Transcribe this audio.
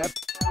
Yep.